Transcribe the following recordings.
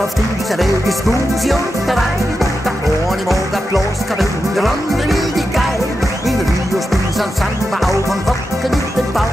auf av tusen rød i skogsjord på vei. Da ordnimoga blåsker under åndelige Geil. In Ryosbusan salva Augen hocken mit dem Bau.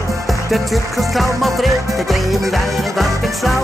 Der Zirkustraum auf drehte dem mit einem Gartenschlau.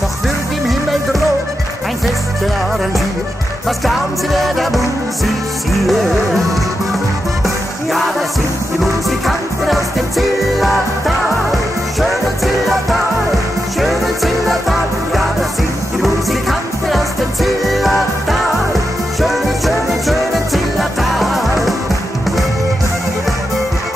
Doch wird im Himmel droht ein Fest arrangiert. Was glauben Sie, wer der da ist Ja, das sind die Musikanten aus dem Zillertal.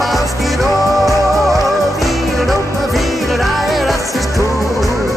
Aus Tirol. Vielen um, vielen Ei, das ist cool.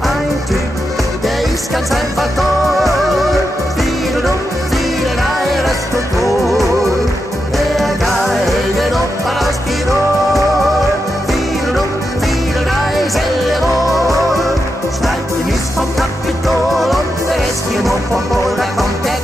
Ein Typ, der ist ganz einfach toll. Vielen um, vielen Ei, das tut wohl. Der Geiger up aus Tirol. Vielen um, vielen Ei, selle wohl. Schreibt die Miss vom Kapitol und der Eskimo vom Pol. Da kommt der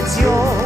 Tradition.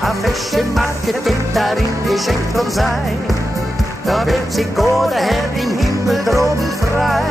A fesche Marketing darin geschenkt uns ein, da wird sich Gott der Herr im Himmel droben frei.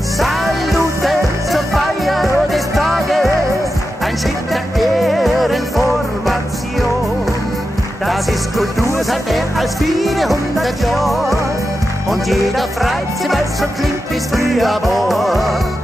Salute zur Feier des Tages, ein Schritt der Ehrenformation. Das ist Kultur seit mehr als 400 Jahren. Und jeder freut sich, weil's so klingt, wie's früher war.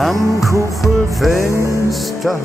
Am Kuchelfenster,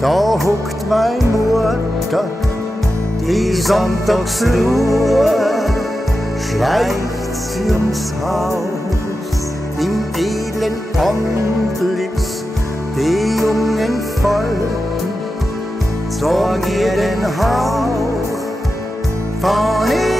da hockt mein Mutter, die Sonntagsruhe schleicht sie ums Haus. Im edlen Antlitz die jungen Falten sorgen ihr den Hauch von Ewigkeit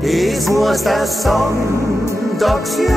These was the song dogs you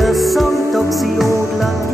last song toxic old love.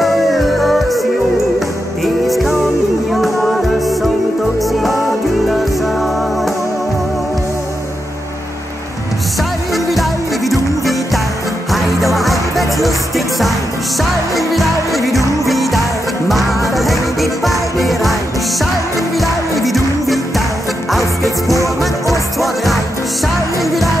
Wird's lustig sein. Sei wie dein, wie du, wie dein, Madel häng dich bei mir rein. Sei wie dein, wie du, wie dein, auf geht's Burmann, Ost, zwei, drei. Sei wie dein,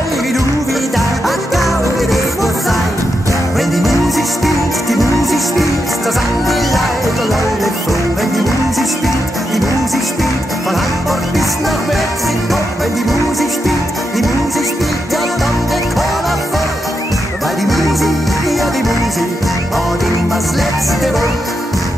letzte Wort.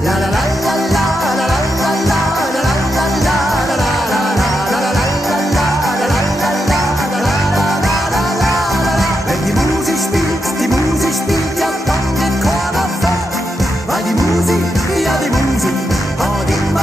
La la la la la la la la la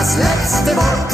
das letzte Wort.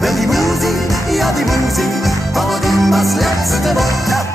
Wenn die Musik, ja die Musik, hat immer das letzte Wort.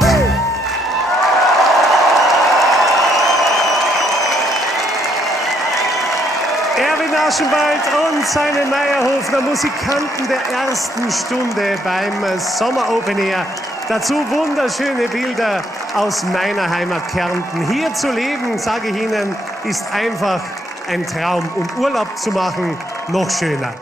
Erwin Aschenwald und seine Meierhofner Musikanten der ersten Stunde beim Sommer Open Air. Dazu wunderschöne Bilder aus meiner Heimat Kärnten. Hier zu leben, sage ich Ihnen, ist einfach ein Traum und Urlaub zu machen noch schöner.